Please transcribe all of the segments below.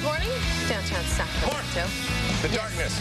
this morning, downtown Sacramento. The Darkness.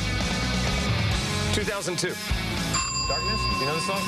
2002. Darkness? You know the song?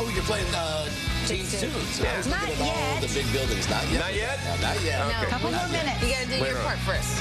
Oh, you're playing uh, Teens Tunes. I was Not looking all yet. the big buildings. Not yet. Not yet? No, not yet. No. Okay. Couple more minutes. You gotta do Wait, your wait. part first.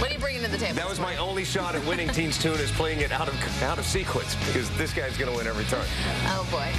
What are you bringing to the table? That was my only shot at winning Teens Tune is playing it out of out of sequence because this guy's going to win every time. Oh, boy.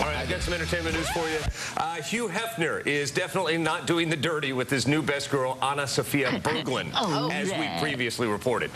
All right, I've got some entertainment news for you. Uh, Hugh Hefner is definitely not doing the dirty with his new best girl, Anna Sophia Berglund, Oh, as we previously reported.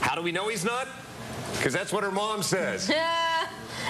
How do we know he's not? Because that's what her mom says.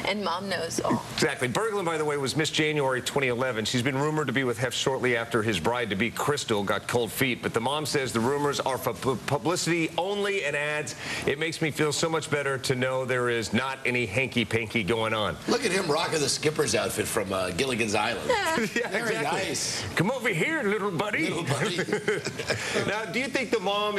and mom knows all. Exactly. Berglund, by the way, was Miss January 2011. She's been rumored to be with Hef shortly after his bride-to-be, Crystal, got cold feet. But the mom says the rumors are for publicity only and adds, it makes me feel so much better to know there is not any hanky-panky going on. Look at him rocking the skipper's outfit from uh, Gilligan's Island. yeah, Very exactly. nice. Come over here, little buddy. Little buddy. now, do you think the mom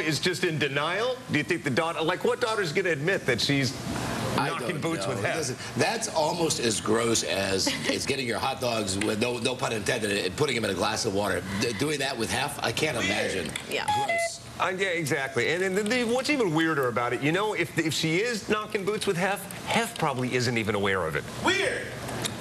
is just in denial? Do you think the daughter, like, what daughter's going to admit that she's I knocking boots know. with It Hef—that's almost as gross as it's getting your hot dogs with no no pun intended and putting them in a glass of water. D- Doing that with Hef, I can't imagine. Yeah. Gross. Uh, yeah, exactly. And, and the, the- what's even weirder about it, you know, if, if she is knocking boots with Hef, Hef probably isn't even aware of it. Weird.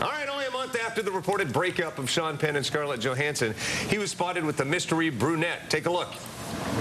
All right, only a month after the reported breakup of Sean Penn and Scarlett Johansson, he was spotted with the mystery brunette. Take a look.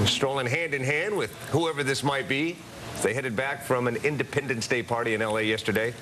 Strolling hand in hand with whoever this might be. They headed back from an Independence Day party in L.A. yesterday.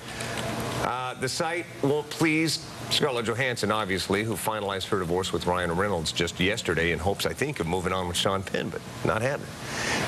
Uh, the sight won't please Scarlett Johansson, obviously, who finalized her divorce with Ryan Reynolds just yesterday in hopes, I think, of moving on with Sean Penn, but not happening.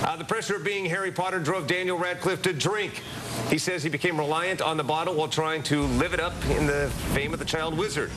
Uh, the pressure of being Harry Potter drove Daniel Radcliffe to drink. He says he became reliant on the bottle while trying to live it up in the fame of the child wizard.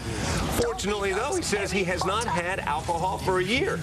Fortunately, though, he says he has not had alcohol for a year.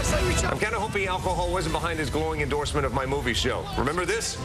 I'm kind of hoping alcohol wasn't behind his glowing endorsement of my movie show. Remember this?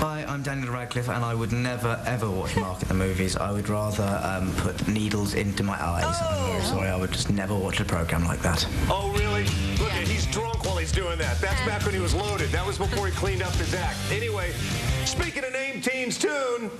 Hi, I'm Daniel Radcliffe, and I would never ever watch Mark at the movies. I would rather um, put needles into my eyes. I'm sorry, I would just never watch a program like that. Oh, really? Look, at he's drunk while he's doing that. That's back when he was loaded. That was before he cleaned up his act. Anyway, speaking of name teens tune,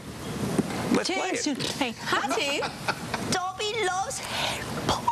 let's play it. Tune. Hey, Hi, team. Dobby loves Harry Potter.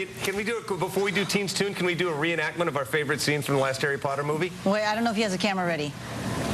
Hey, you want to read? Can we do it before we do teens tune? Can we do a reenactment of our favorite scenes from the last Harry Potter movie? Wait, I don't know if he has a camera ready.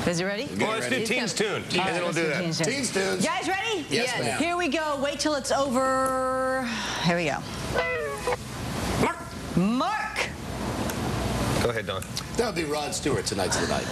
Is he ready? Well, let's do teens tune, and All right, then we'll do that. Teens Tune. Teens Tunes. You guys ready? Yes, Yes. ma'am. Here we go. Wait till it's over. Here we go. Mark, Mark. go ahead, Don. That'll be Rod Stewart tonight's the night.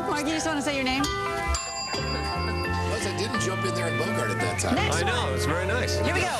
Mark, you just want to say your name? Plus, I didn't jump in there and Bogart at that time. Next I one. know it's very nice. Here we go.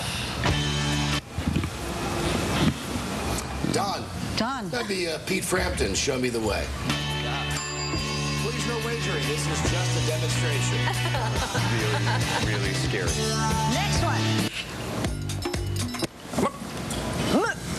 Don, Don. that'd be uh, Pete Frampton. Show me the way. Please, no wagering. This is just a demonstration. Really, really scary. Next one.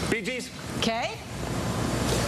Bee Gees, Okay.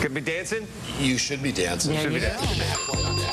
could be dancing. You should be dancing. There Should you be dancing.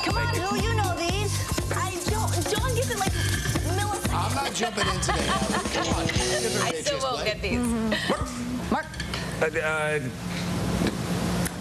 Come on, Lou, you know these. I don't. John gets it like milliseconds. I'm not jumping in today. Come on. Give her a I still won't play. get these. Mark. Uh, uh,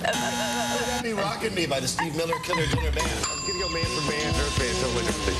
That'd be Rockin' Me by the Steve Miller Killer Dinner Band. I'm gonna go man for man, earth band, totally different.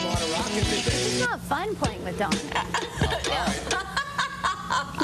You want to Rockin' Me, baby? It's not fun playing with Don.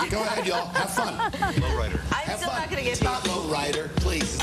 Go ahead, y'all. Have fun. Lowrider. I'm Have still fun. not going to get It's not low rider, please.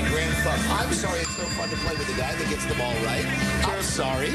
Band by Grand Funk. I'm sorry it's so fun to play with a guy that gets them all right. I'm sorry.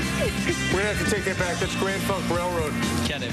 We're gonna have to take that back. That's Grand Funk Railroad. Get it.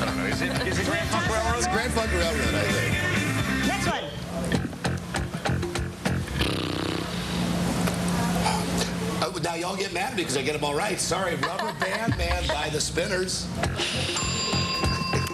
I don't know. Is it, is it Grand Funk Railroad? It's Grand Funk Railroad, I think. Next one. Oh, now y'all get mad at me because I get them all right. Sorry, Rubber Band Man by the Spinners.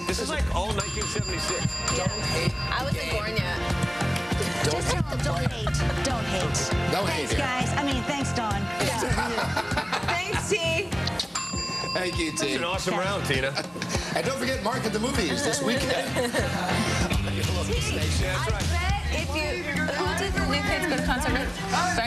This is like all 1976. Don't hate. I wasn't born yet. Don't Just hate tell the them don't hate. Don't hate. No hate Thanks, here. guys. I mean, thanks, Dawn. Thanks, T. Thank you, It's T. an awesome round, Tina. And don't forget Mark at the movies this weekend. Your local station. That's I right. bet if you, who did the New Kids go to concert with?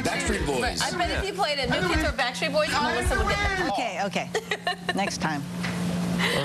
Backstreet Boys. Right. I bet if you played it, New Kids or Backstreet Boys, Melissa would get the. Okay, okay. Next time.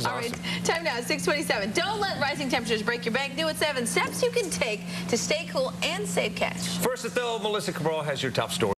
That All awesome. right, time now, 627. Don't let rising temperatures break your bank. Do it seven steps you can take to stay cool and save cash. First, though, Melissa Cabral has your top story.